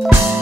you